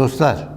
Dostlar,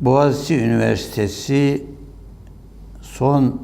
Boğaziçi Üniversitesi son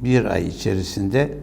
bir ay içerisinde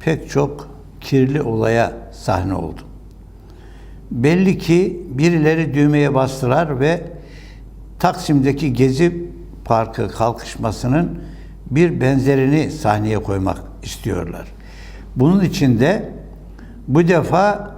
pek çok kirli olaya sahne oldu. Belli ki birileri düğmeye bastılar ve Taksim'deki Gezi Parkı kalkışmasının bir benzerini sahneye koymak istiyorlar. Bunun için de bu defa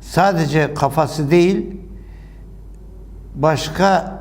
sadece kafası değil, başka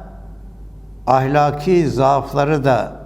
ahlaki zaafları da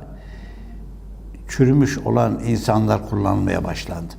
çürümüş olan insanlar kullanmaya başlandı.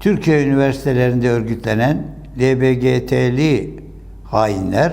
Türkiye üniversitelerinde örgütlenen LBGT'li hainler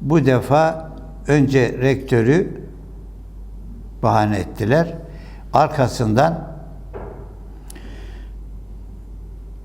bu defa önce rektörü bahane ettiler. Arkasından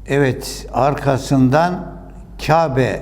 evet arkasından Kabe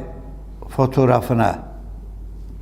fotoğrafına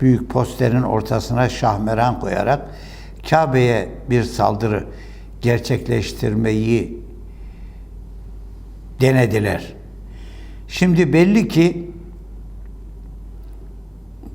büyük posterin ortasına şahmeran koyarak Kabe'ye bir saldırı gerçekleştirmeyi denediler. Şimdi belli ki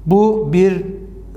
bu bir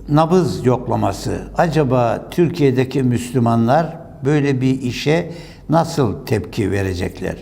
nabız yoklaması. Acaba Türkiye'deki Müslümanlar böyle bir işe nasıl tepki verecekler?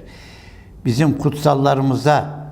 Bizim kutsallarımıza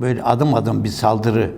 böyle adım adım bir saldırı,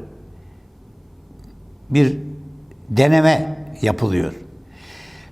bir deneme yapılıyor.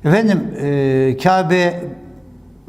Efendim e, Kabe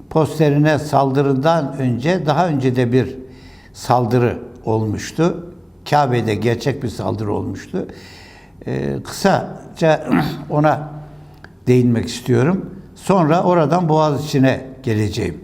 posterine saldırıdan önce daha önce de bir saldırı olmuştu. Kabe'de gerçek bir saldırı olmuştu. E, kısaca ona değinmek istiyorum. Sonra oradan Boğaziçi'ne geleceğim.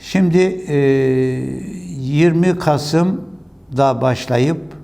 Şimdi e, 20 Kasım'da başlayıp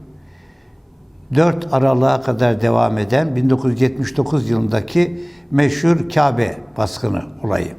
4 Aralık'a kadar devam eden 1979 yılındaki meşhur Kabe baskını olayı.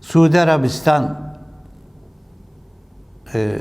Suudi Arabistan e,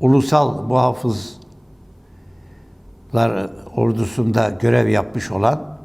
ulusal muhafızlar ordusunda görev yapmış olan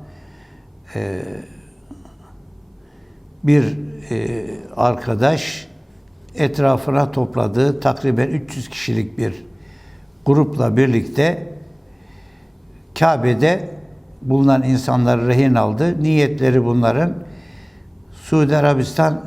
e, bir e, arkadaş etrafına topladığı takriben 300 kişilik bir grupla birlikte Kabe'de bulunan insanları rehin aldı. Niyetleri bunların Suudi Arabistan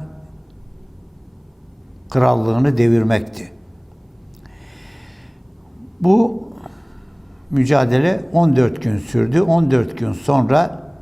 krallığını devirmekti. Bu mücadele 14 gün sürdü. 14 gün sonra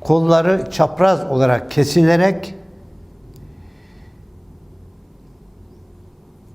kolları çapraz olarak kesilerek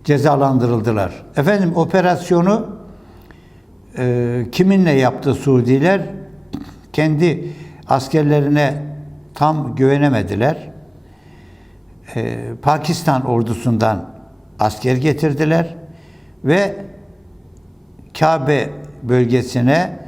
cezalandırıldılar. Efendim operasyonu e, kiminle yaptı Suudiler? Kendi askerlerine tam güvenemediler. E, Pakistan ordusundan asker getirdiler ve Kabe bölgesine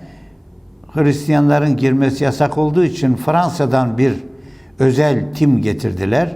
Hristiyanların girmesi yasak olduğu için Fransa'dan bir özel tim getirdiler.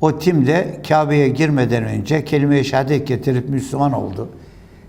O tim de Kabe'ye girmeden önce kelime-i şehadet getirip Müslüman oldu.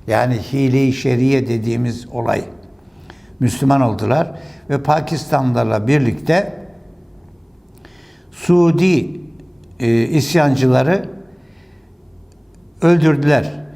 Yani hile-i şeriye dediğimiz olay. Müslüman oldular ve Pakistanlılarla birlikte Suudi e, isyancıları öldürdüler.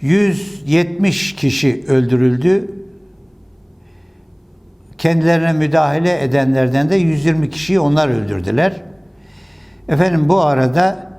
170 kişi öldürüldü. Kendilerine müdahale edenlerden de 120 kişiyi onlar öldürdüler. Efendim bu arada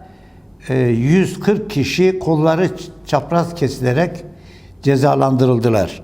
e, 140 kişi kolları çapraz kesilerek cezalandırıldılar.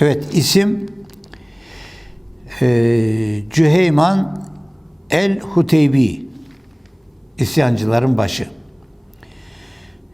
Evet isim e, Cüheyman El Huteybi isyancıların başı.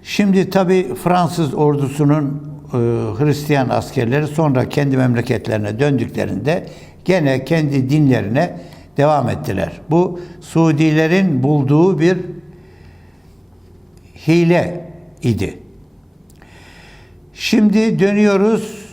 Şimdi tabi Fransız ordusunun e, Hristiyan askerleri sonra kendi memleketlerine döndüklerinde gene kendi dinlerine devam ettiler. Bu Suudilerin bulduğu bir hile idi. Şimdi dönüyoruz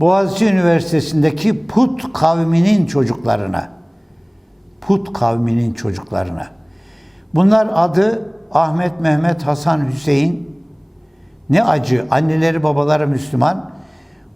Boğaziçi Üniversitesi'ndeki Put kavminin çocuklarına. Put kavminin çocuklarına. Bunlar adı Ahmet, Mehmet, Hasan, Hüseyin. Ne acı. Anneleri, babaları Müslüman.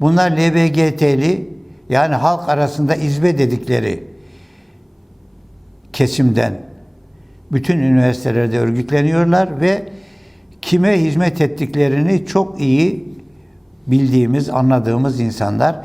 Bunlar LBGT'li yani halk arasında izbe dedikleri kesimden bütün üniversitelerde örgütleniyorlar ve kime hizmet ettiklerini çok iyi bildiğimiz, anladığımız insanlar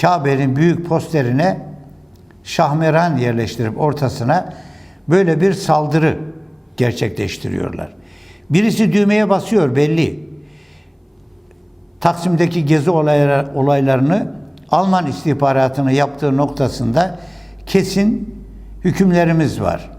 Kabe'nin büyük posterine şahmeran yerleştirip ortasına böyle bir saldırı gerçekleştiriyorlar. Birisi düğmeye basıyor belli. Taksim'deki gezi olaylar, olaylarını Alman istihbaratını yaptığı noktasında kesin hükümlerimiz var.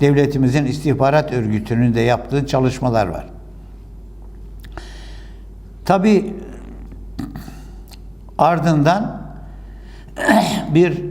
Devletimizin istihbarat örgütünün de yaptığı çalışmalar var. Tabi ardından bir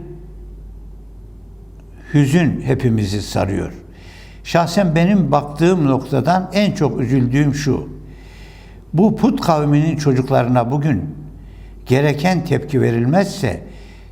hüzün hepimizi sarıyor. Şahsen benim baktığım noktadan en çok üzüldüğüm şu. Bu put kavminin çocuklarına bugün gereken tepki verilmezse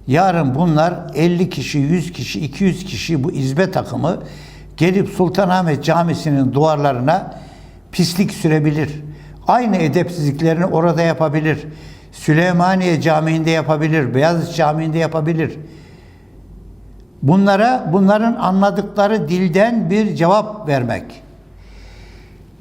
yarın bunlar 50 kişi, 100 kişi, 200 kişi bu izbe takımı gelip Sultanahmet Camisi'nin duvarlarına pislik sürebilir. Aynı edepsizliklerini orada yapabilir. Süleymaniye Camii'nde yapabilir, Beyazıt Camii'nde yapabilir. Bunlara bunların anladıkları dilden bir cevap vermek.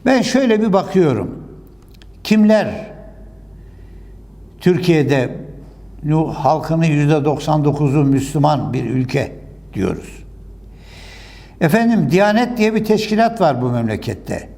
Ben şöyle bir bakıyorum. Kimler Türkiye'de halkının yüzde 99'u Müslüman bir ülke diyoruz. Efendim Diyanet diye bir teşkilat var bu memlekette.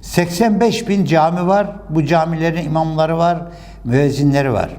85 bin cami var. Bu camilerin imamları var, müezzinleri var.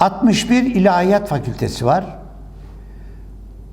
61 ilahiyat fakültesi var.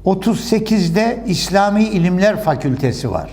38'de İslami İlimler Fakültesi var.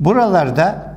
Buralarda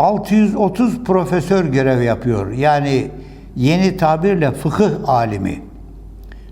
630 profesör görev yapıyor. Yani yeni tabirle fıkıh alimi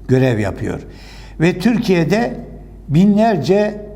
görev yapıyor. Ve Türkiye'de binlerce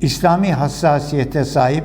İslami hassasiyete sahip,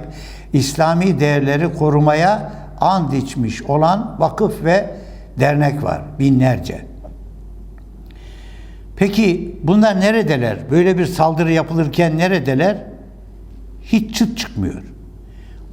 İslami değerleri korumaya and içmiş olan vakıf ve dernek var. Binlerce. Peki bunlar neredeler? Böyle bir saldırı yapılırken neredeler? Hiç çıt çıkmıyor.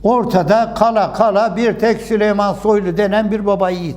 Ortada kala kala bir tek Süleyman Soylu denen bir baba yiğit.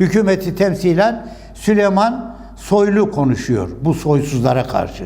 Hükümeti temsilen Süleyman Soylu konuşuyor bu soysuzlara karşı.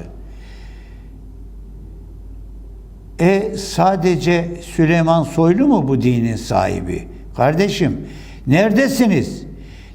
E sadece Süleyman Soylu mu bu dinin sahibi? Kardeşim neredesiniz?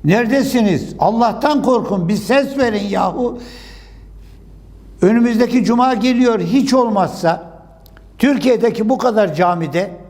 Neredesiniz? Allah'tan korkun. Bir ses verin yahu. Önümüzdeki cuma geliyor. Hiç olmazsa Türkiye'deki bu kadar camide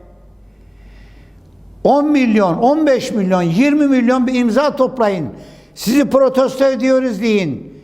10 milyon, 15 milyon, 20 milyon bir imza toplayın. Sizi protesto ediyoruz deyin.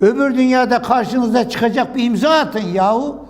Öbür dünyada karşınıza çıkacak bir imza atın yahu.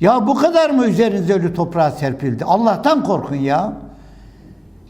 Ya bu kadar mı üzerinize ölü toprağa serpildi? Allah'tan korkun ya.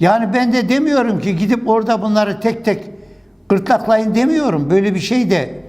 Yani ben de demiyorum ki gidip orada bunları tek tek gırtlaklayın demiyorum. Böyle bir şey de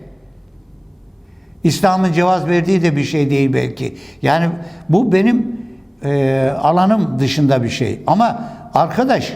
İslam'ın cevaz verdiği de bir şey değil belki. Yani bu benim e, alanım dışında bir şey. Ama arkadaş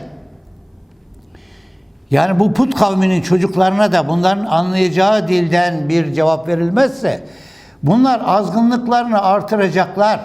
yani bu put kavminin çocuklarına da bunların anlayacağı dilden bir cevap verilmezse bunlar azgınlıklarını artıracaklar.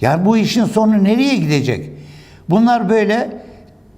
Yani bu işin sonu nereye gidecek? Bunlar böyle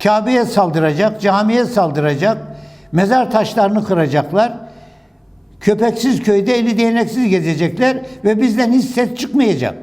Kabe'ye saldıracak, camiye saldıracak, mezar taşlarını kıracaklar. Köpeksiz köyde eli değneksiz gezecekler ve bizden hiç ses çıkmayacak.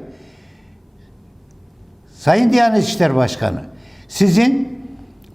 Sayın Diyanet İşleri Başkanı, sizin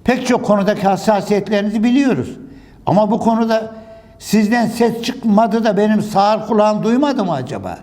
pek çok konudaki hassasiyetlerinizi biliyoruz. Ama bu konuda sizden ses çıkmadı da benim sağır kulağım duymadı mı acaba?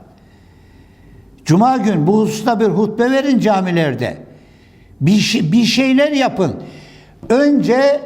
Cuma gün bu hususta bir hutbe verin camilerde. Bir, şey, bir şeyler yapın. Önce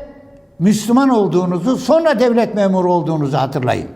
Müslüman olduğunuzu, sonra devlet memuru olduğunuzu hatırlayın.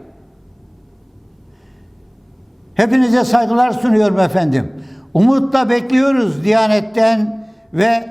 Hepinize saygılar sunuyorum efendim. Umutla bekliyoruz Diyanet'ten ve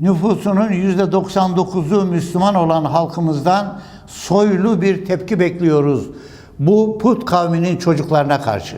nüfusunun yüzde 99'u Müslüman olan halkımızdan soylu bir tepki bekliyoruz. Bu put kavminin çocuklarına karşı.